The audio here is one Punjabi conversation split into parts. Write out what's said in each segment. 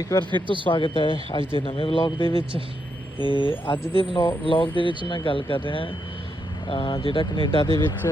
ਇੱਕ ਵਾਰ ਫਿਰ ਤੋਂ ਸਵਾਗਤ ਹੈ ਅੱਜ ਦੇ ਨਵੇਂ ਵਲੌਗ ਦੇ ਵਿੱਚ ਤੇ ਅੱਜ ਦੇ ਵਲੌਗ ਦੇ ਵਿੱਚ ਮੈਂ ਗੱਲ ਕਰ ਰਿਹਾ ਜਿਹੜਾ ਕੈਨੇਡਾ ਦੇ ਵਿੱਚ,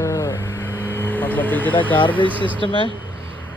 ਮਤਲਬ ਕਿ ਜਿਹੜਾ ਗਾਰਬੇਜ ਸਿਸਟਮ ਹੈ,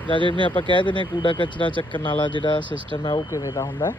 ਜਾਂ ਜਿਵੇਂ ਆਪਾਂ ਕਹਿ ਦਿੰਦੇ ਹਾਂ ਕੂੜਾ ਕਚਰਾ ਚੱਕਣ ਵਾਲਾ ਜਿਹੜਾ ਸਿਸਟਮ ਹੈ, ਉਹ ਕਿਵੇਂ ਦਾ ਹੁੰਦਾ ਹੈ।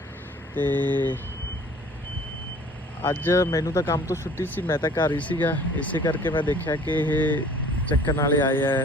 ਤੇ ਅੱਜ ਮੈਨੂੰ ਤਾਂ ਕੰਮ ਤੋਂ ਛੁੱਟੀ ਸੀ, ਮੈਂ ਤਾਂ ਘਰ ਹੀ ਸੀਗਾ ਇਸੇ ਕਰਕੇ ਮੈਂ ਦੇਖਿਆ ਕਿ ਇਹ ਚੱਕਣ ਵਾਲੇ ਆਏ ਆ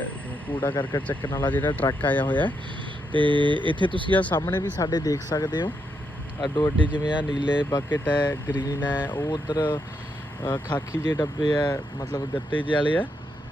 ਕੂੜਾ ਕਰਕਟ ਚੱਕਣ ਵਾਲਾ ਜਿਹੜਾ ਟਰੱਕ ਆਇਆ ਹੋਇਆ ਹੈ। ਤੇ ਇੱਥੇ ਤੁਸੀਂ ਆ ਸਾਹਮਣੇ ਵੀ ਸਾਡੇ ਦੇਖ ਸਕਦੇ ਹੋ। ਅੱਡੋ ਅੱਡੀ ਜਿਵੇਂ ਆ ਨੀਲੇ ਬਕਟ ਹੈ, ਗ੍ਰੀਨ ਹੈ, ਉਹ ਉਧਰ ਖਾਕੀ ਜੇ ਡੱਬੇ ਆ ਮਤਲਬ ਗੱਤੇ ਜਿਹੇ ਵਾਲੇ ਆ।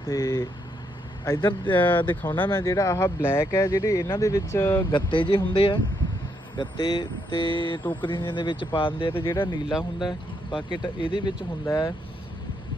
ਤੇ ਇਧਰ ਦਿਖਾਉਣਾ ਮੈਂ ਜਿਹੜਾ ਆਹ ਬਲੈਕ ਹੈ, ਜਿਹੜੇ ਇਹਨਾਂ ਦੇ ਵਿੱਚ ਗੱਤੇ ਜੇ ਹੁੰਦੇ ਆ। ਗੱਤੇ ਤੇ ਟੋਕਰੀਆਂ ਦੇ ਵਿੱਚ ਪਾ ਦਿੰਦੇ ਆ ਤੇ ਜਿਹੜਾ ਨੀਲਾ ਹੁੰਦਾ ਬਕਟ ਇਹਦੇ ਵਿੱਚ ਹੁੰਦਾ ਹੈ।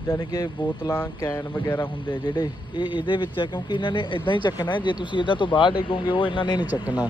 ਯਾਨੀ ਕਿ ਬੋਤਲਾਂ, ਕੈਨ ਵਗੈਰਾ ਹੁੰਦੇ ਆ ਜਿਹੜੇ, ਇਹ ਇਹਦੇ ਵਿੱਚ ਹੈ ਕਿਉਂਕਿ ਇਹਨਾਂ ਨੇ ਇਦਾਂ ਹੀ ਚੱਕਣਾ ਜੇ ਤੁਸੀਂ ਇਹਦਾ ਤੋਂ ਬਾਹਰ ਡੇਗੋਗੇ, ਉਹ ਇਹਨਾਂ ਨੇ ਨਹੀਂ ਚੱਕਣਾ।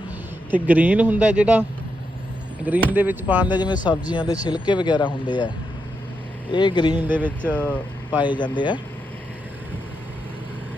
ਤੇ ਗ੍ਰੀਨ ਹੁੰਦਾ ਜਿਹੜਾ, ਗ੍ਰੀਨ ਦੇ ਵਿੱਚ ਪਾਉਂਦੇ ਜਿਵੇਂ ਸਬਜ਼ੀਆਂ ਦੇ ਛਿਲਕੇ ਵਗੈਰਾ ਹੁੰਦੇ ਆ। ਇਹ ਗ੍ਰੀਨ ਦੇ ਵਿੱਚ ਪਾਏ ਜਾਂਦੇ ਆ।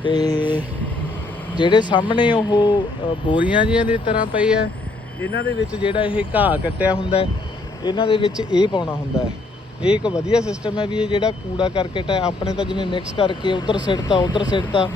ਤੇ ਜਿਹੜੇ ਸਾਹਮਣੇ ਉਹ ਬੋਰੀਆਂ ਜੀਆਂ ਦੀ ਤਰ੍ਹਾਂ ਪਏ ਆ, ਇਹਨਾਂ ਦੇ ਵਿੱਚ ਜਿਹੜਾ ਇਹ ਘਾਹ ਕੱਟਿਆ ਹੁੰਦਾ ਇਹਨਾਂ ਦੇ ਵਿੱਚ ਇਹ ਪਾਉਣਾ ਹੁੰਦਾ ਹੈ। ਇਹ ਇੱਕ ਵਧੀਆ ਸਿਸਟਮ ਹੈ ਵੀ ਇਹ ਜਿਹੜਾ ਕੂੜਾ ਕਰਕਟ ਹੈ, ਆਪਣੇ ਤਾਂ ਜਿਵੇਂ ਮਿਕਸ ਕਰਕੇ ਉਧਰ ਸਿੱਟਤਾ ਉਧਰ ਸਿੱਟਤਾ,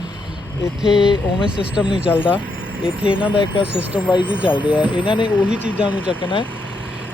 ਇੱਥੇ ਉਵੇਂ ਸਿਸਟਮ ਨਹੀਂ ਚੱਲਦਾ। ਇੱਥੇ ਇਹਨਾਂ ਦਾ ਇੱਕ ਸਿਸਟਮ ਵਾਈਜ਼ ਹੀ ਚੱਲਦੇ ਆ ਇਹਨਾਂ ਨੇ ਉਹੀ ਚੀਜ਼ਾਂ ਨੂੰ ਚੱਕਣਾ ਹੈ।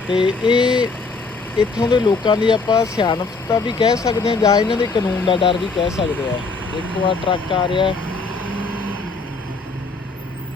ਤੇ ਇਹ ਇੱਥੋਂ ਦੇ ਲੋਕਾਂ ਦੀ ਆਪਾਂ ਸਿਆਣਪਤਾ ਵੀ ਕਹਿ ਸਕਦੇ ਹਾਂ, ਜਾਂ ਇਹਨਾਂ ਦੇ ਕਾਨੂੰਨ ਦਾ ਡਰ ਵੀ ਕਹਿ ਸਕਦੇ ਆ ਦੇਖੋ ਆ ਟਰੱਕ ਆ ਰਿਹਾ ਹੈ।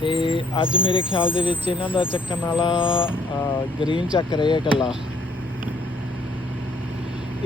ਤੇ ਅੱਜ ਮੇਰੇ ਖਿਆਲ ਦੇ ਵਿੱਚ ਇਹਨਾਂ ਦਾ ਚੱਕਣ ਵਾਲਾ ਗ੍ਰੀਨ ਚੱਕ ਰਿਹਾ ਹੈ ਇਕੱਲਾ।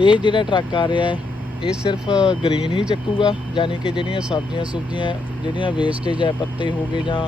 ਇਹ ਜਿਹੜਾ ਟਰੱਕ ਆ ਰਿਹਾ ਹੈ, ਇਹ ਸਿਰਫ ਗ੍ਰੀਨ ਹੀ ਚੱਕੂਗਾ, ਯਾਨੀ ਕਿ ਜਿਹੜੀਆਂ ਸਬਜ਼ੀਆਂ ਸੁਬਜ਼ੀਆਂ, ਜਿਹੜੀਆਂ ਵੇਸਟੇਜ ਹੈ, ਪੱਤੇ ਹੋ ਗਏ ਜਾਂ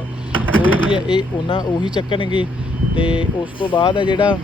ਕੋਈ ਵੀ ਹੈ, ਇਹ ਉਹਨਾਂ ਉਹੀ ਚੱਕਣਗੇ। ਤੇ ਉਸ ਤੋਂ ਬਾਅਦ ਹੈ ਜਿਹੜਾ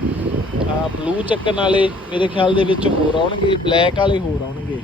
ਬਲੂ ਚੱਕਣ ਵਾਲੇ ਮੇਰੇ ਖਿਆਲ ਦੇ ਵਿੱਚ ਹੋਰ ਆਉਣਗੇ ਬਲੈਕ ਵਾਲੇ ਹੋਰ ਆਉਣਗੇ।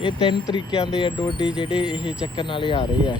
ਇਹ ਤਿੰਨ ਤਰੀਕਿਆਂ ਦੇ ਅੱਡੋ ਅੱਡੀ ਜਿਹੜੇ ਇਹ ਚੱਕਣ ਵਾਲੇ ਆ ਰਹੇ ਆ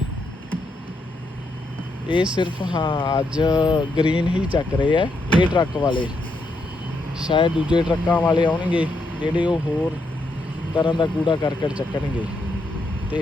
ਇਹ ਸਿਰਫ, ਹਾਂ, ਅੱਜ ਗ੍ਰੀਨ ਹੀ ਚੱਕ ਰਹੇ ਆ ਇਹ ਟਰੱਕ ਵਾਲੇ। ਸ਼ਾਇਦ ਦੂਜੇ ਟਰੱਕਾਂ ਵਾਲੇ ਆਉਣਗੇ। ਜਿਹੜੇ ਉਹ ਹੋਰ ਤਰ੍ਹਾਂ ਦਾ ਕੂੜਾ ਕਰਕਟ ਚੱਕਣਗੇ ਤੇ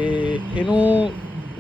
ਇਹਨੂੰ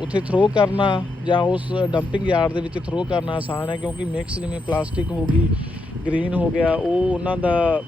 ਉੱਥੇ ਥਰੋ ਕਰਨਾ ਜਾਂ ਉਸ ਡੰਪਿੰਗ ਯਾਰਡ ਦੇ ਵਿੱਚ ਥਰੋ ਕਰਨਾ ਆਸਾਨ ਹੈ ਕਿਉਂਕਿ ਮਿਕਸ ਜਿਵੇਂ ਪਲਾਸਟਿਕ ਹੋ ਗਈ ਗ੍ਰੀਨ ਹੋ ਗਿਆ, ਉਹ ਉਹਨਾਂ ਦਾ,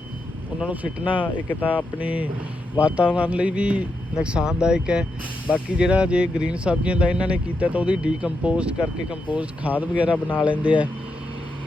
ਉਹਨਾਂ ਨੂੰ ਫਿੱਟਣਾ ਇੱਕ ਤਾਂ ਆਪਣੀ ਵਾਤਾਵਰਣ ਲਈ ਵੀ ਨੁਕਸਾਨਦਾਇਕ ਹੈ। ਬਾਕੀ ਜਿਹੜਾ ਜੇ ਗ੍ਰੀਨ ਸਬਜ਼ੀਆਂ ਦਾ ਇਹਨਾਂ ਨੇ ਕੀਤਾ ਤਾਂ ਉਹਦੀ ਡੀਕੰਪੋਜ਼ਡ ਕਰਕੇ ਕੰਪੋਜ਼ਡ ਖਾਦ ਵਗੈਰਾ ਬਣਾ ਲੈਂਦੇ ਆ।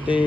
ਤੇ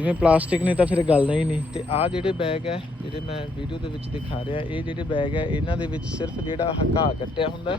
ਜਿਵੇਂ ਪਲਾਸਟਿਕ ਨੇ ਤਾਂ ਫਿਰ ਗੱਲ ਹੀ ਨਹੀਂ। ਤੇ ਆਹ ਜਿਹੜੇ ਬੈਗ ਹੈ, ਜਿਹੜੇ ਮੈਂ ਵੀਡੀਓ ਦੇ ਵਿੱਚ ਦਿਖਾ ਰਿਹਾ, ਇਹ ਜਿਹੜੇ ਬੈਗ ਹੈ, ਇਹਨਾਂ ਦੇ ਵਿੱਚ ਸਿਰਫ ਜਿਹੜਾ ਆਹ ਘਾਹ ਕੱਟਿਆ ਹੁੰਦਾ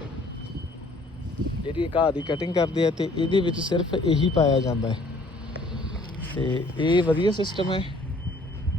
ਜਿਹੜੀ ਘਾਹ ਦੀ ਕਟਿੰਗ ਕਰਦੇ ਆ ਤੇ ਇਹਦੇ ਵਿੱਚ ਸਿਰਫ ਇਹੀ ਪਾਇਆ ਜਾਂਦਾ ਹੈ। ਤੇ ਇਹ ਵਧੀਆ ਸਿਸਟਮ ਹੈ।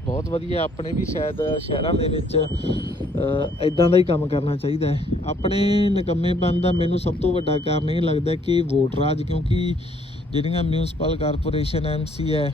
ਬਹੁਤ ਵਧੀਆ, ਆਪਣੇ ਵੀ ਸ਼ਾਇਦ ਸ਼ਹਿਰਾਂ ਦੇ ਵਿੱਚ ਇਦਾਂ ਦਾ ਹੀ ਕੰਮ ਕਰਨਾ ਚਾਹੀਦਾ ਹੈ। ਆਪਣੇ ਨਿਕੰਮੇਪਨ ਦਾ ਮੈਨੂੰ ਸਭ ਤੋਂ ਵੱਡਾ ਕਾਰਨ ਇਹ ਲੱਗਦਾ ਕਿ ਵੋਟ ਰਾਜ, ਕਿਉਂਕਿ ਜਿਹੜੀਆਂ ਮਿਊਨਿਸਪਲ ਕਾਰਪੋਰੇਸ਼ਨ ਐਮਸੀ ਹੈ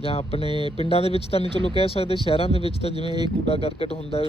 ਜਾਂ ਆਪਣੇ ਪਿੰਡਾਂ ਦੇ ਵਿੱਚ ਤਾਂ ਨਹੀਂ, ਚਲੋ ਕਹਿ ਸਕਦੇ ਸ਼ਹਿਰਾਂ ਦੇ ਵਿੱਚ ਤਾਂ ਜਿਵੇਂ ਇਹ ਕੂੜਾ ਕਰਕਟ ਹੁੰਦਾ ਹੈ।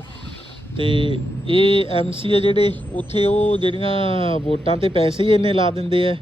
ਤੇ ਇਹ ਐਮਸੀ ਹੈ ਜਿਹੜੇ, ਉੱਥੇ ਉਹ ਜਿਹੜੀਆਂ ਵੋਟਾਂ ਤੇ ਪੈਸੇ ਹੀ ਇੰਨੇ ਲਾ ਦਿੰਦੇ ਆ।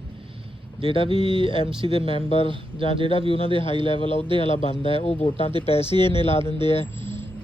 ਜਿਹੜਾ ਵੀ ਐਮਸੀ ਦੇ ਮੈਂਬਰ ਜਾਂ ਜਿਹੜਾ ਵੀ ਉਹਨਾਂ ਦੇ ਹਾਈ ਲੈਵਲ ਅਹੁਦੇ ਵਾਲਾ ਬੰਦਾ ਹੈ, ਉਹ ਵੋਟਾਂ ਤੇ ਪੈਸੇ ਹੀ ਇੰਨੇ ਲਾ ਦਿੰਦੇ ਆ।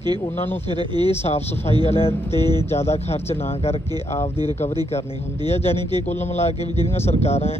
ਕਿ ਉਹਨਾਂ ਨੂੰ ਫਿਰ ਇਹ ਸਾਫ਼ ਸਫ਼ਾਈ ਵਾਲਿਆਂ ਤੇ ਜ਼ਿਆਦਾ ਖਰਚ ਨਾ ਕਰਕੇ ਆਪ ਦੀ ਰਿਕਵਰੀ ਕਰਨੀ ਹੁੰਦੀ ਹੈ ਯਾਨੀ ਕਿ ਕੁੱਲ ਮਿਲਾ ਕੇ ਵੀ ਜਿਹੜੀਆਂ ਸਰਕਾਰਾਂ ਹੈ,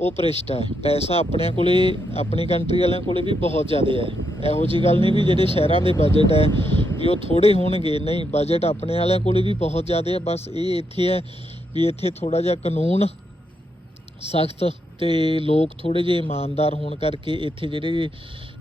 ਉਹ ਭ੍ਰਿਸ਼ਟ ਹੈ। ਪੈਸਾ ਆਪਣੇ ਕੋਲੇ, ਆਪਣੀ ਕੰਟਰੀ ਵਾਲਿਆਂ ਕੋਲੇ ਵੀ ਬਹੁਤ ਜ਼ਿਆਦਾ ਹੈ। ਇਹੋ ਜੀ ਗੱਲ ਨਹੀਂ ਵੀ ਜਿਹੜੇ ਸ਼ਹਿਰਾਂ ਦੇ ਬਜਟ ਹੈ, ਵੀ ਉਹ ਥੋੜੇ ਹੋਣਗੇ। ਨਹੀਂ ਬਜਟ ਆਪਣੇ ਵਾਲਿਆਂ ਕੋਲੇ ਵੀ ਬਹੁਤ ਜ਼ਿਆਦਾ ਹੈ। ਬਸ ਇਹ ਇੱਥੇ ਹੈ ਵੀ ਇੱਥੇ ਥੋੜਾ ਜਿਹਾ ਕਾਨੂੰਨ ਸਖਤ ਤੇ ਲੋਕ ਥੋੜੇ ਜਿਹੇ ਇਮਾਨਦਾਰ ਹੋਣ ਕਰਕੇ ਇੱਥੇ ਜਿਹੜੇ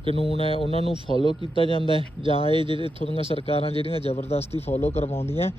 ਕਾਨੂੰਨ ਹੈ, ਉਹਨਾਂ ਨੂੰ ਫੋਲੋ ਕੀਤਾ ਜਾਂਦਾ ਹੈ ਜਾਂ ਇਹ ਜਿਹੜੇ ਇੱਥੋਂ ਦੀਆਂ ਸਰਕਾਰਾਂ ਜਿਹੜੀਆਂ ਜ਼ਬਰਦਸਤੀ ਫੋਲੋ ਕਰਵਾਉਂਦੀਆਂ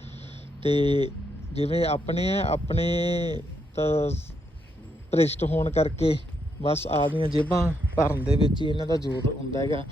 ਤੇ ਜਿਵੇਂ ਆਪਣੇ ਆ ਆਪਣੇ ਤਾਂ ਭ੍ਰਿਸ਼ਟ ਹੋਣ ਕਰਕੇ ਬਸ ਆਪਦੀਆਂ ਜੇਬਾਂ ਭਰਨ ਦੇ ਵਿੱਚ ਹੀ ਇਹਨਾਂ ਦਾ ਜ਼ੋਰ ਹੁੰਦਾ ਹੈਗਾ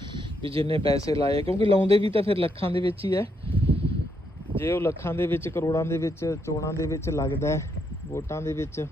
ਵੀ ਜਿੰਨੇ ਪੈਸੇ ਲਾਏ ਕਿਉਂਕਿ ਲਾਉਂਦੇ ਵੀ ਤਾਂ ਫਿਰ ਲੱਖਾਂ ਦੇ ਵਿੱਚ ਹੀ ਹੈ। ਜੇ ਉਹ ਲੱਖਾਂ ਦੇ ਵਿੱਚ, ਕਰੋੜਾਂ ਦੇ ਵਿੱਚ, ਚੋਣਾਂ ਦੇ ਵਿੱਚ ਲੱਗਦਾ ਵੋਟਾਂ ਦੇ ਵਿੱਚ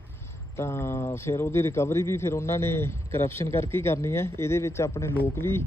ਤਾਂ ਫਿਰ ਉਹਦੀ ਰਿਕਵਰੀ ਵੀ ਫਿਰ ਉਹਨਾਂ ਨੇ ਕਰਪਸ਼ਨ ਕਰਕੇ ਹੀ ਕਰਨੀ ਹੈ। ਇਹਦੇ ਵਿੱਚ ਆਪਣੇ ਲੋਕ ਵੀ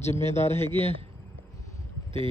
ਜ਼ਿੰਮੇਦਾਰ ਹੈਗੇ ਆ। ਤੇ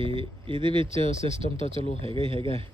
ਇਹਦੇ ਵਿੱਚ ਸਿਸਟਮ ਤਾਂ ਚਲੋ ਹੈਗਾ ਹੀ ਹੈਗਾ। ਹੈ।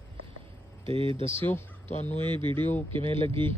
ਤੇ ਦੱਸਿਓ ਤੁਹਾਨੂੰ ਇਹ ਵੀਡੀਓ ਕਿਵੇਂ ਲੱਗੀ?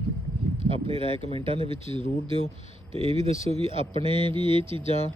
ਆਪਣੀ ਰਾਏ ਕਮੈਂਟਾਂ ਦੇ ਵਿੱਚ ਜ਼ਰੂਰ ਦਿਓ। ਤੇ ਇਹ ਵੀ ਦੱਸਿਓ ਵੀ ਆਪਣੇ ਵੀ ਇਹ ਚੀਜ਼ਾਂ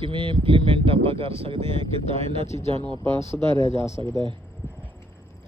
ਕਿਵੇਂ ਇੰਪਲੀਮੈਂਟ ਆਪਾਂ ਕਰ ਸਕਦੇ ਹਾਂ, ਕਿੱਦਾਂ ਇਹਨਾਂ ਚੀਜ਼ਾਂ ਨੂੰ ਆਪਾਂ ਸੁਧਾਰਿਆ ਜਾ ਸਕਦਾ ਹੈ।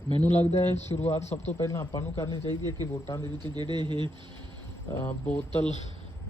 ਮੈਨੂੰ ਲੱਗਦਾ ਹੈ ਸ਼ੁਰੂਆਤ ਸਭ ਤੋਂ ਪਹਿਲਾਂ ਆਪਾਂ ਨੂੰ ਕਰਨੀ ਚਾਹੀਦੀ ਹੈ ਕਿ ਵੋਟਾਂ ਦੇ ਵਿੱਚ ਜਿਹੜੇ ਇਹ ਬੋਤਲ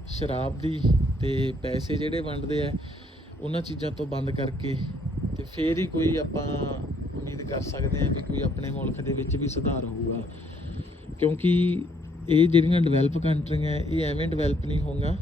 ਸ਼ਰਾਬ ਦੀ ਤੇ ਪੈਸੇ ਜਿਹੜੇ ਵੰਡਦੇ ਆ, ਉਹਨਾਂ ਚੀਜ਼ਾਂ ਤੋਂ ਬੰਦ ਕਰਕੇ ਤੇ ਫੇਰ ਹੀ ਕੋਈ ਆਪਾਂ ਉਮੀਦ ਕਰ ਸਕਦੇ ਹਾਂ ਵੀ ਕੋਈ ਆਪਣੇ ਮੁਲਕ ਦੇ ਵਿੱਚ ਵੀ ਸੁਧਾਰ ਹੋਊਗਾ। ਕਿਉਂਕਿ ਇਹ ਜਿਹੜੀਆਂ ਡਿਵੈਲਪ ਕੰਟਰੀਆਂ ਇਹ ਐਵੇਂ ਡਿਵੈਲਪ ਨਹੀਂ ਹੋਈਆਂ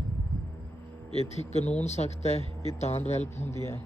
ਇੱਥੇ ਕਾਨੂੰਨ ਸਖਤ ਹੈ, ਇਹ ਤਾਂ ਡਿਵੈਲਪ ਹੁੰਦੀਆਂ।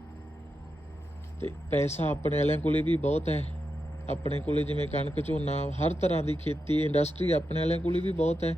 ਤੇ ਪੈਸਾ ਆਪਣੇ ਵਾਲਿਆਂ ਕੋਲੇ ਵੀ ਬਹੁਤ ਹੈ। ਆਪਣੇ ਕੋਲੇ ਜਿਵੇਂ ਕਣਕ ਝੋਨਾ, ਹਰ ਤਰ੍ਹਾਂ ਦੀ ਖੇਤੀ ਇੰਡਸਟਰੀ ਆਪਣੇ ਵਾਲਿਆਂ ਕੋਲੇ ਵੀ ਬਹੁਤ ਹੈ।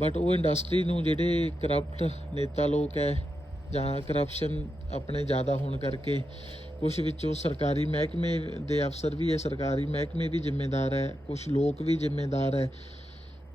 ਬਟ ਉਹ ਇੰਡਸਟਰੀ ਨੂੰ ਜਿਹੜੇ ਕਰਪਟ ਨੇਤਾ ਲੋਕ ਹੈ ਜਾਂ ਕਰਪਸ਼ਨ ਆਪਣੇ ਜ਼ਿਆਦਾ ਹੋਣ ਕਰਕੇ ਕੁਝ ਵਿੱਚੋਂ ਸਰਕਾਰੀ ਮਹਿਕਮੇ ਦੇ ਅਫਸਰ ਵੀ ਹੈ, ਸਰਕਾਰੀ ਮਹਿਕਮੇ ਵੀ ਜ਼ਿੰਮੇਦਾਰ ਹੈ ਕੁਝ ਲੋਕ ਵੀ ਜ਼ਿੰਮੇਦਾਰ ਹੈ।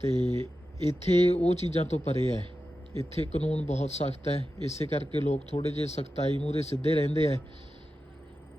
ਤੇ ਇੱਥੇ ਉਹ ਚੀਜ਼ਾਂ ਤੋਂ ਪਰੇ ਹੈ। ਇੱਥੇ ਕਾਨੂੰਨ ਬਹੁਤ ਸਖਤ ਹੈ। ਇਸੇ ਕਰਕੇ ਲੋਕ ਥੋੜੇ ਜਿਹੇ ਸਖਤਾਈ ਮੂਰੇ ਸਿੱਧੇ ਰਹਿੰਦੇ ਹੈ।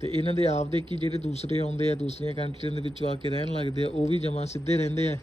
ਤੇ ਇਹਨਾਂ ਦੇ ਆਪਦੇ ਕੀ ਜਿਹੜੇ ਦੂਸਰੇ ਆਉਂਦੇ ਆ, ਦੂਸਰੀਆਂ ਕੰਟਰੀਆਂ ਦੇ ਵਿੱਚੋਂ ਆ ਕੇ ਰਹਿਣ ਲੱਗਦੇ ਆ, ਉਹ ਵੀ ਜਮਾ ਸਿੱਧੇ ਰਹਿੰਦੇ ਆ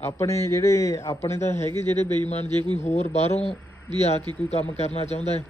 ਆਪਣੇ ਜਿਹੜੇ, ਆਪਣੇ ਤਾਂ ਹੈਗੇ ਜਿਹੜੇ ਬੇਈਮਾਨ, ਜੇ ਕੋਈ ਹੋਰ ਬਾਹਰੋਂ ਵੀ ਆ ਕੇ ਕੋਈ ਕੰਮ ਕਰਨਾ ਚਾਹੁੰਦਾ ਹੈ,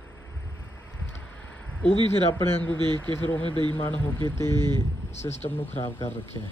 ਉਹ ਵੀ ਫਿਰ ਆਪਣੇ ਵਾਂਗੂ ਵੇਖ ਕੇ ਫਿਰ ਉਵੇਂ ਬੇਈਮਾਨ ਹੋ ਕੇ ਤੇ ਸਿਸਟਮ ਨੂੰ ਖਰਾਬ ਕਰ ਰੱਖਿਆ ਹੈ।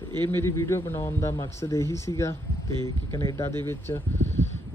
ਤੇ ਇਹ ਮੇਰੀ ਵੀਡੀਓ ਬਣਾਉਣ ਦਾ ਮਕਸਦ ਇਹੀ ਸੀਗਾ ਤੇ ਕਿ ਕੈਨੇਡਾ ਦੇ ਵਿੱਚ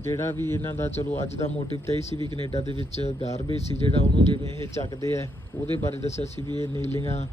ਜਿਹੜਾ ਵੀ ਇਹਨਾਂ ਦਾ, ਚਲੋ ਅੱਜ ਦਾ ਮੋਟਿਵ ਤਾਂ ਇਹ ਸੀ ਵੀ ਕੈਨੇਡਾ ਦੇ ਵਿੱਚ ਗਾਰਬੇਜ ਸੀ ਜਿਹੜਾ ਉਹਨੂੰ ਜਿਵੇਂ ਇਹ ਚੱਕਦੇ ਆ। ਉਹਦੇ ਬਾਰੇ ਦੱਸਿਆ ਸੀ ਵੀ ਇਹ ਨੀਲੀਆਂ,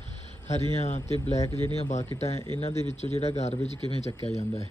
ਹਰੀਆਂ ਤੇ ਬਲੈਕ ਜਿਹੜੀਆਂ ਬਾਕਟਾਂ ਇਹਨਾਂ ਦੇ ਵਿੱਚੋਂ ਜਿਹੜਾ ਗਾਰਬੇਜ ਕਿਵੇਂ ਚੱਕਿਆ ਜਾਂਦਾ ਹੈ।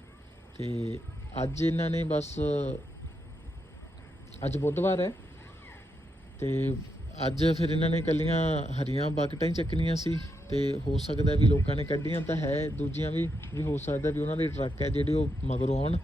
ਤੇ ਅੱਜ ਇਹਨਾਂ ਨੇ ਬਸ, ਅੱਜ ਬੁੱਧਵਾਰ ਹੈ ਤੇ ਅੱਜ ਫਿਰ ਇਹਨਾਂ ਨੇ ਕੱਲੀਆਂ ਹਰੀਆਂ ਬਾਕਟਾਂ ਹੀ ਚੱਕਣੀਆਂ ਸੀ ਤੇ ਹੋ ਸਕਦਾ ਵੀ ਲੋਕਾਂ ਨੇ ਕੱਢੀਆਂ ਤਾਂ ਹੈ, ਦੂਜੀਆਂ ਵੀ ਵੀ ਹੋ ਸਕਦਾ ਵੀ ਉਹਨਾਂ ਦੇ ਟਰੱਕ ਹੈ ਜਿਹੜੇ ਉਹ ਮਗਰੋਂ ਆਉਣ।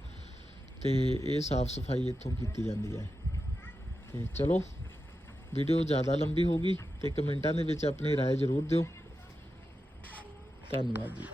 ਤੇ ਇਹ ਸਾਫ਼ ਸਫਾਈ ਇੱਥੋਂ ਕੀਤੀ ਜਾਂਦੀ ਹੈ ਤੇ ਚਲੋ ਵੀਡੀਓ ਜ਼ਿਆਦਾ ਲੰਬੀ ਹੋਗੀ ਤੇ ਕਮੈਂਟਾਂ ਦੇ ਵਿੱਚ ਆਪਣੀ رائے ਜ਼ਰੂਰ ਦਿਓ ਧੰਨਵਾਦ ਜੀ